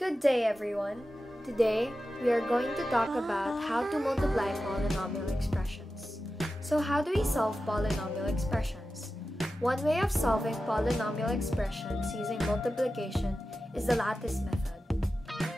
Good day everyone! Today, we are going to talk about how to multiply polynomial expressions. So how do we solve polynomial expressions? One way of solving polynomial expressions using multiplication is the lattice method.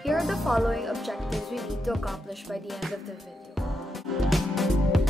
Here are the following objectives we need to accomplish by the end of the video.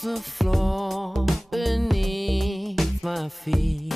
The floor beneath my feet.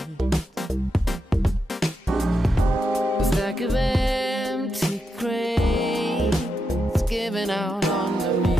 A stack of empty crates giving out under me.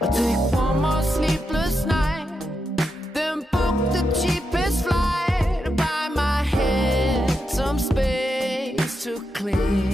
I take one more sleepless night. Then book the cheapest flight buy my head some space to clear.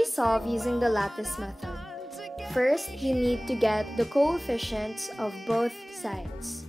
So we solve using the lattice method? First, you need to get the coefficients of both sides.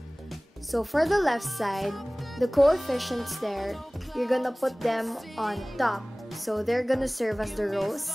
So for the left side, the coefficients there, you're gonna put them on top. So they're gonna serve as the rows.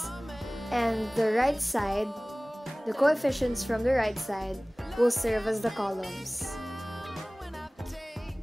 And the right side, the coefficients from the right side will serve as the columns.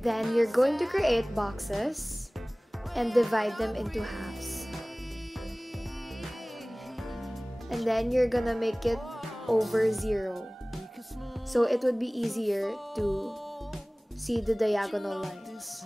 Then you're going to create boxes and divide them into halves. And then you're gonna make it over zero. So it would be easier to see the diagonal lines.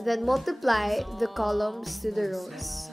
Then multiply the columns to the rows.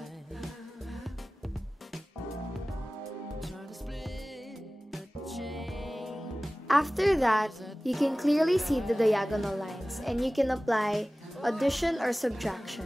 After that, you can clearly see the diagonal lines and you can apply addition or subtraction.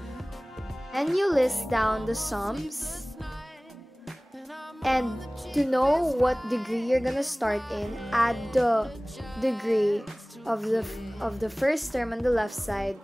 And you list down the sums. And to know what degree you're gonna start in, add the degree of the of the first term on the left side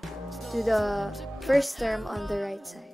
to the first term on the right side.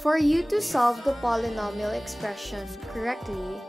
For you to solve the polynomial expression correctly,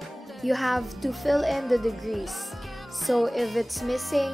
you have to fill in the degrees. So if it's missing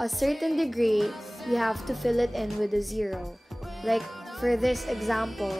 a certain degree, you have to fill it in with a zero. Like for this example,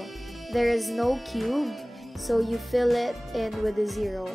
there is no cube, so you fill it in with a zero.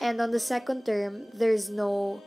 And on the second term, there's no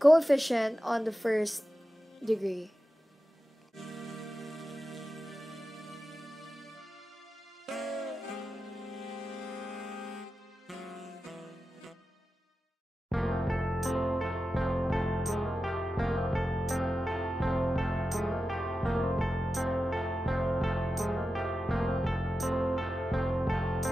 coefficient on the first degree.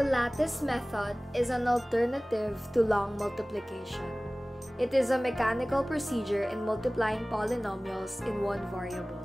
The lattice method is an alternative to long multiplication. It is a mechanical procedure in multiplying polynomials in one variable.